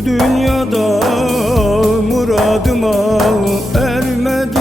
Bu dünyada muradıma ermedim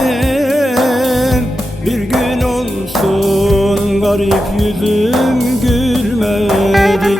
Bir gün olsun garip yüzüm gülmedi.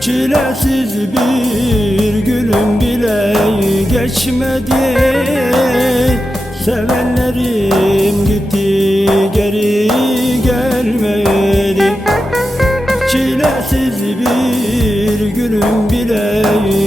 Çilesiz bir gülüm bile geçmedi. Sevenlerim gitti geri gelmedi. Çilesiz bir gülüm bile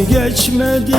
geçmedi.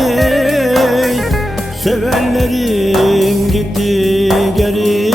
Sevenlerim gitti geri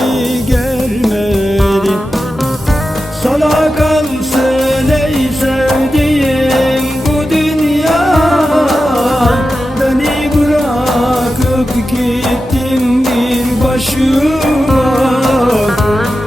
gelmedi. Sana kalsın ey sevdiğim bu dünya. Beni bırakıp gittin bir başıma.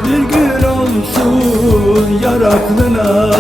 Bir gün olsun yar aklına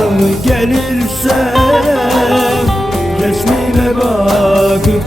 gelirse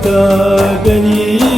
da beni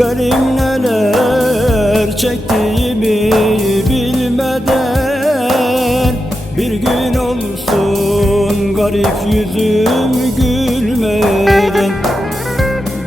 Benim neler çektiğimi bilmeden Bir gün olsun garip yüzüm gülmeden.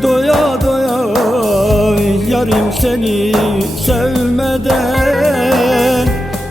Doya doya yarim seni sevmeden.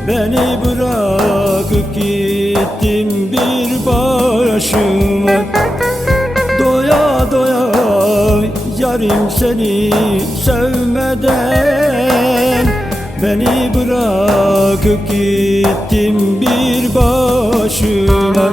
Beni bırakıp gittin bir başıma yarim seni sevmeden Beni bırakıp gittim bir başıma.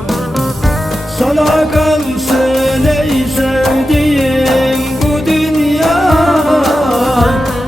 Sana kalsın ey sevdiğim bu dünya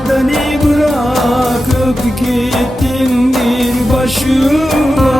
Beni bırakıp gittim bir başıma.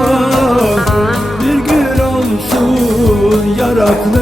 Bir gün olsun yaraklı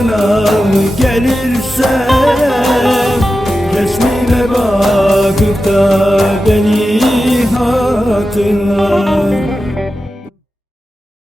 bakıp da beni hatırla.